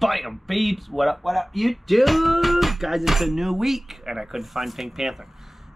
Bam, beeps. What up, what up, YouTube? Guys, it's a new week, and I couldn't find Pink Panther.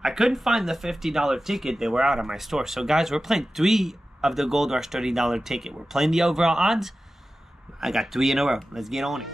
I couldn't find the $50 ticket. They were out of my store. So, guys, we're playing three of the Gold Rush $30 ticket. We're playing the overall odds. I got three in a row. Let's get on it.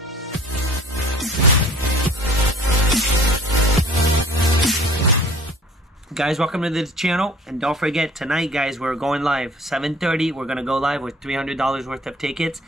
guys welcome to the channel and don't forget tonight guys we're going live 7:30. we're gonna go live with $300 worth of tickets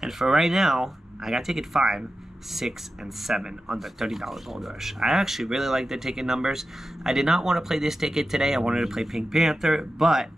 and for right now i got ticket five six and seven on the $30 gold rush. I actually really like the ticket numbers. I did not want to play this ticket today. I wanted to play pink panther but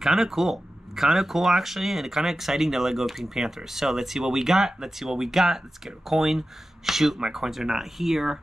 kind of cool. Kind of cool actually and kind of exciting to let go of pink panther. So let's see what we got. Let's see what we got. Let's get a coin. Shoot my coins are not here.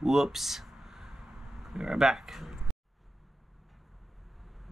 Whoops. We're back.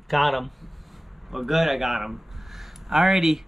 Got him. Well, good, I got him. Alrighty.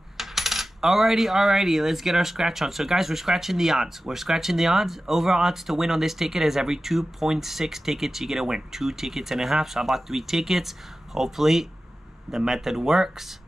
Alrighty, alrighty, let's get our scratch on. So, guys, we're scratching the odds. We're scratching the odds. Over odds to win on this ticket is every 2.6 tickets you get a win. Two tickets and a half. So, I bought three tickets. Hopefully, the method works.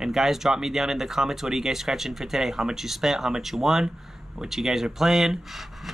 And, guys, drop me down in the comments what are you guys scratching for today? How much you spent, how much you won, what you guys are playing.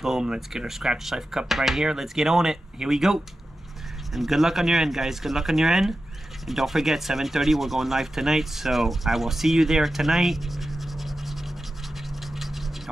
Boom, let's get our scratch life cup right here. Let's get on it. Here we go. And good luck on your end, guys. Good luck on your end. And don't forget, 7.30, we're going live tonight, so I will see you there tonight.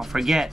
Don't forget,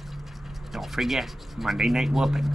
don't forget, Monday Night Whooping.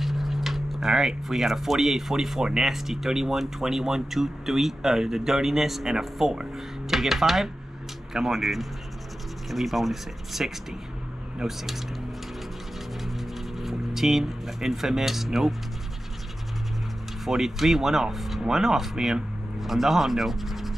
Alright, we got a 48, 44, nasty, 31, 21, 2, 3, uh, the dirtiness, and a 4. Take it 5. Come on, dude. Can we bonus it? 60. No 60. 14, the infamous, nope. 43, one off. One off, man on the Hondo.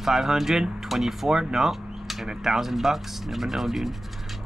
524, no. And a thousand bucks, never know, dude.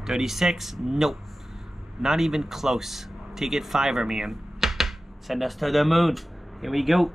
36, nope. Not even close. Ticket fiver, man. Send us to the moon. Here we go.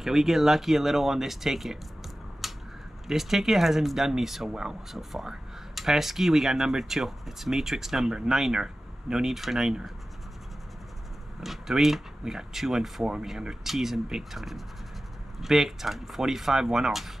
Can we get lucky a little on this ticket? This ticket hasn't done me so well so far. Pesky, we got number two. It's matrix number, niner. No need for niner. Number three, we got two and four, man. They're teasing big time. Big time. 45, one off.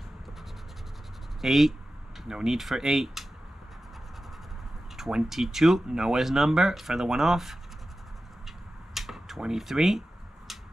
8. No need for 8. 22. Noah's number for the one off. 23.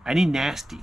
I need nasty.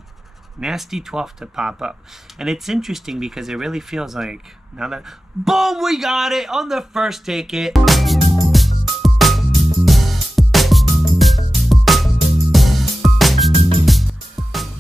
Nasty 12 to pop up. And it's interesting because it really feels like now that boom we got it on the first ticket.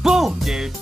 Boom, dude.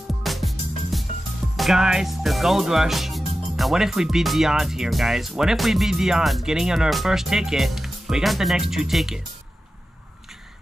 Guys, the gold rush. Now, what if we beat the odds here, guys? What if we beat the odds? Getting on our first ticket, we got the next two tickets.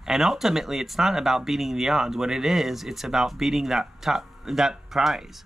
And ultimately, it's not about beating the odds. What it is, it's about beating that top that prize.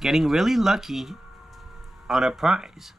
Getting really lucky on a prize.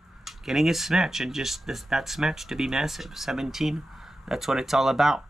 Getting a smash and just this, that smash to be massive. 17. That's what it's all about.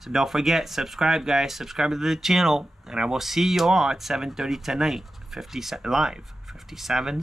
So don't forget, subscribe, guys. Subscribe to the channel. And I will see you all at 7.30 tonight. 57 live 57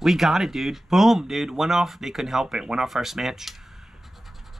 we got it dude. Boom dude. One off they couldn't help it. One off our smash.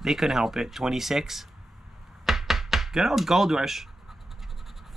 They couldn't help it. 26 good old gold rush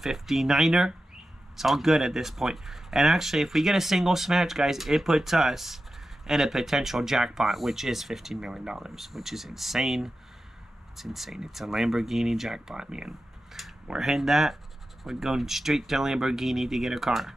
59er it's all good at this point. and actually if we get a single smash guys it puts us in a potential jackpot which is 15 million dollars which is insane. It's insane. It's a lamborghini jackpot man. We're hitting that. We're going straight to Lamborghini to get a car.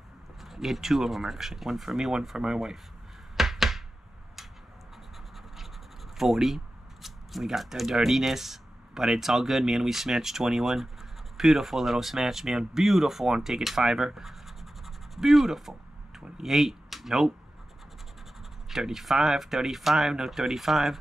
Get two of them actually. One for me, one for my wife. 40. We got the dirtiness. But it's all good, man. We smashed 21. Beautiful little smash, man. Beautiful on Ticket Fiver. Beautiful. 28. Nope. 35. 35. No 35.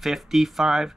55.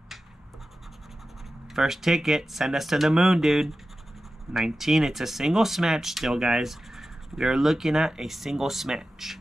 First ticket. Send us to the moon, dude. 19. It's a single smash still, guys. Are looking at a single smash.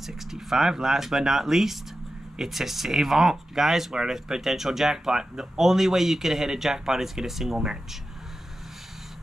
65. Last but not least, it's a savant. Guys, we're at a potential jackpot. The only way you can hit a jackpot is get a single match.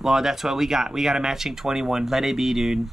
Well, that's what we got. We got a matching 21. Let it be, dude.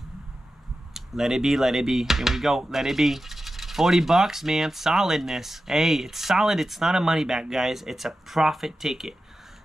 Let it be, let it be. Here we go. Let it be. 40 bucks, man. Solidness. Hey, it's solid. It's not a money back, guys. It's a profit ticket.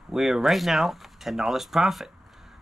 We're right now $10 profit.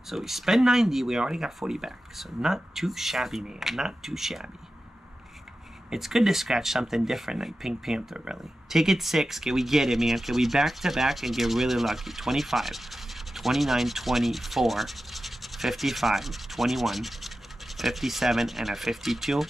So we spend 90, we already got 40 back. So not too shabby, man. Not too shabby. it's good to scratch something different than Pink Panther, really. Ticket six, can we get it, man? Can we back to back and get really lucky? 25, 29, 24, 55, 21, 57, and a 52.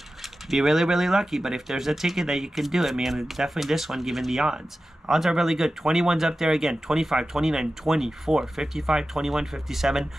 Be really, really lucky, but if there's a ticket that you can do it, man, it's definitely this one given the odds. Odds are really good. 21's up there again. 25, 29, 24, 55, 21, 57,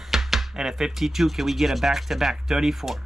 and a 52. Can we get a back-to-back? 34.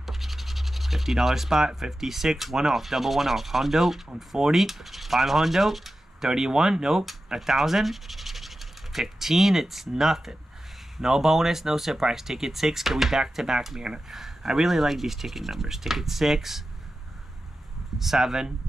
$50 spot, 56, one off, double one off. Hondo on 40, 5 Hondo, 31, nope, a thousand. 15, it's nothing. No bonus, no surprise. Ticket 6, can we back to back, man? I really like these ticket numbers. Ticket 6, 7,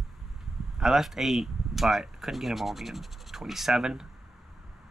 I left 8, but couldn't get them all, man. 27,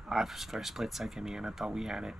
I was for a split second, man. I thought we had it.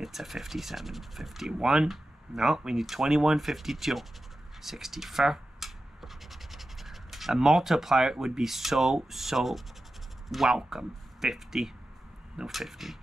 It's a 57, 51. No, we need 21, 52, 64. A multiplier would be so, so welcome. 50, no 50.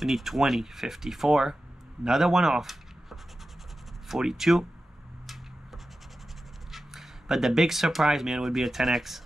We need 20, 54. Another one off. 42. But the big surprise, man, would be a 10x.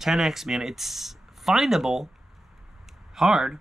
10x, man, it's findable. Hard,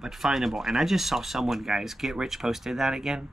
but findable. And I just saw someone, guys, Get Rich posted that again.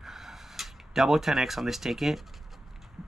Double 10x on this ticket.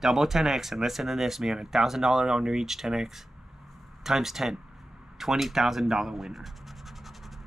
Double 10x, and listen to this, man. $1,000 under each 10x. Times 10. $20,000 winner.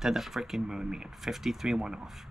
To the freaking moon, man. 53 one off.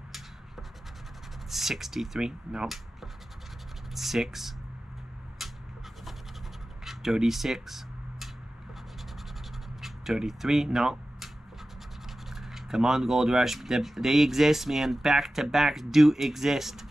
63, no. 6. 36. 33, no. Come on, Gold Rush. They exist, man. Back to back do exist.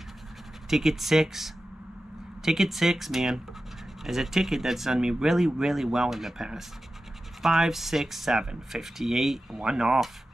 Ticket 6. Ticket 6, man, is a ticket that's done me really, really well in the past. 5, 6, 7, 58, one off.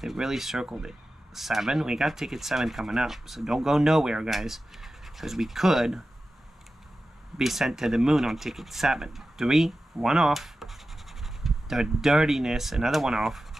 They really circled it. 7, we got ticket 7 coming up. So don't go nowhere, guys. Because we could be sent to the moon on ticket 7. 3, one off. The dirtiness, another one off.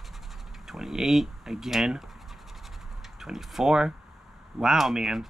28, again. 24. Wow, man.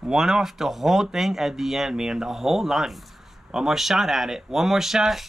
One off the whole thing at the end, man. The whole line. One more shot at it. One more shot.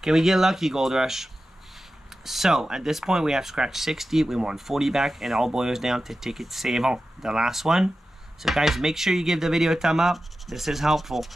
Can we get lucky, Gold Rush? So, at this point, we have scratch 60. We won 40 back. And all boils down to ticket save on. The last one. So, guys, make sure you give the video a thumb up. This is helpful.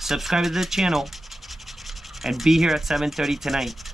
Subscribe to the channel. And be here at 7.30 tonight.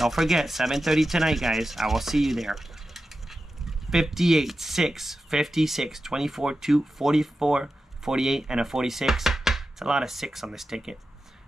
Don't forget, 7.30 tonight, guys. I will see you there. 58, 6, 56, 24, 2, 44, 48, and a 46. It's a lot of 6 on this ticket.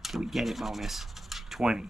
Can we get it bonus? 20.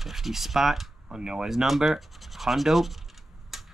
50 spot on Noah's number. Hondo,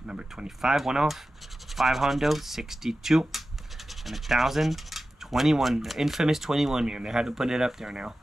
number 25, one off. 5 Hondo, 62. And a 1,000. 21, the infamous 21 man. They had to put it up there now.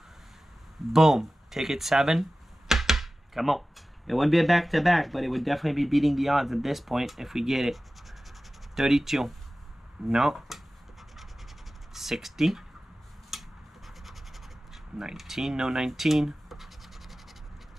Boom. Ticket 7. Come on. It wouldn't be a back-to-back, -back, but it would definitely be beating the odds at this point if we get it. 32. No. 60. 19. No 19.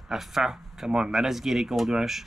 A foul. Come on, let us get it, Gold Rush.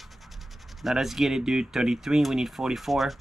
Let us get it, dude. 33. We need 44.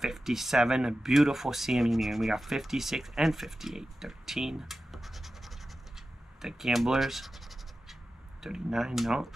57. A beautiful CME, man. We got 56 and 58. 13. The Gamblers. 39. No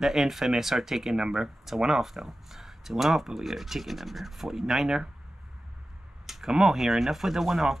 the infamous our ticket number. It's a one off though. It's a one off, but we got a ticket number. 49er. Come on here, enough with the one off.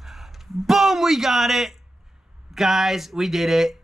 Boom, we got it. Guys, we did it.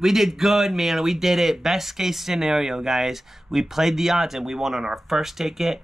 We did good, man. We did it. Best case scenario, guys. We played the odds and we won on our first ticket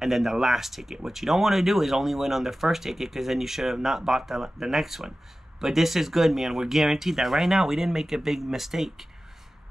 and then the last ticket. What you don't want to do is only win on the first ticket because then you should have not bought the, the next one. But this is good, man. We're guaranteed that right now we didn't make a big mistake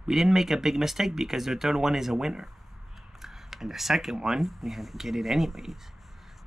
we didn't make a big mistake because the third one is a winner. And the second one, we had to get it anyways.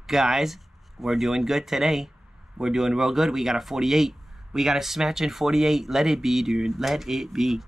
Guys, we're doing good today. We're doing real good. We got a 48. We got a smash in 48. Let it be, dude. Let it be.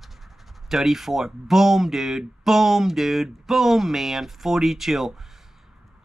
34. Boom, dude. Boom, dude. Boom, man. 42.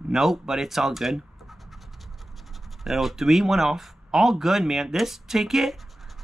Nope, but it's all good. Little 3 went off. All good, man. This ticket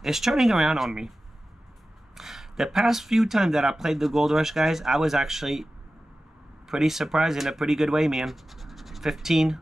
is turning around on me. The past few times that I played the Gold Rush, guys, I was actually pretty surprised in a pretty good way, man. 15.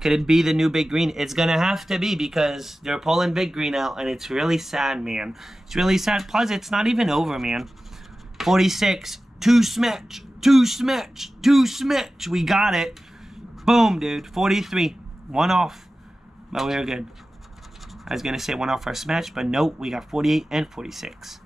Could it be the new Big Green? It's gonna have to be because they're pulling Big Green out, and it's really sad, man. It's really sad. Plus, it's not even over, man. 46, two smetch, two smetch, two smetch. We got it. Boom, dude. 43, one off. But we are good. I was gonna say one off our smash, but nope, we got 48 and 46.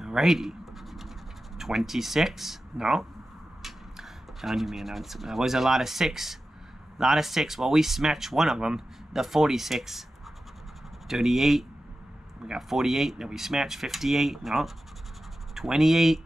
Alrighty. 26. No. Telling you, man, that was a lot of six. A lot of six. Well, we smashed one of them, the 46. 38. We got 48. Then we smashed 58. No. 28.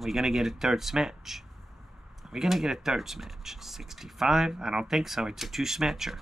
We're going to get a third smash. We're going to get a third smash. 65. I don't think so. It's a two smatcher.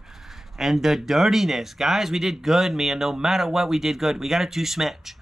And the dirtiness. Guys, we did good, man. No matter what, we did good. We got a two smash.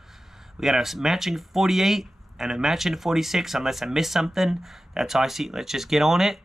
We got a matching 48 and a matching 46 unless I missed something. That's all I see. Let's just get on it.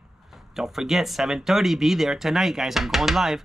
Don't forget, 7.30, be there tonight, guys. I'm going live.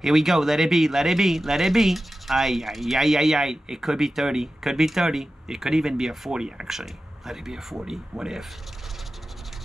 Here we go. Let it be. Let it be. Let it be. Ay, ay, ay, ay. It could be 30. Could be 30. It could even be a 40, actually. Let it be a 40. What if?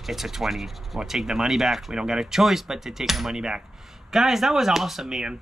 It's a 20. We'll take the money back. We don't got a choice but to take the money back. Guys, that was awesome, man.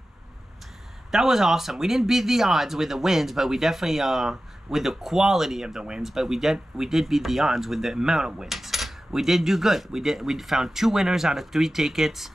That was awesome. We didn't beat the odds with the wins, but we definitely... uh with the quality of the wins, but we did we did beat the odds with the amount of wins. We did do good. We did we found two winners out of three tickets.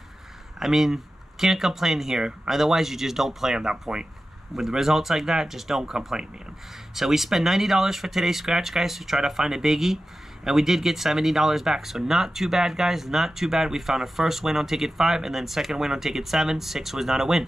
I mean, can't complain here. Otherwise, you just don't play at that point. With results like that, just don't complain, man. So we spent ninety dollars for today's scratch, guys, to try to find a biggie, and we did get seventy dollars back. So not too bad, guys. Not too bad. We found a first win on ticket five, and then second win on ticket seven. Six was not a win.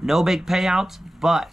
No big payouts, but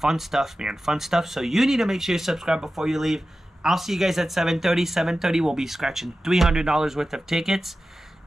fun stuff, man. Fun stuff. So you need to make sure you subscribe before you leave. I'll see you guys at 7.30. 7.30, we'll be scratching $300 worth of tickets.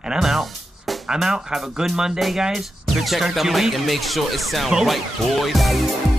And I'm out. I'm out. Have a good Monday, guys. Good Check start the to your mic week. and make sure it sounds right, boys.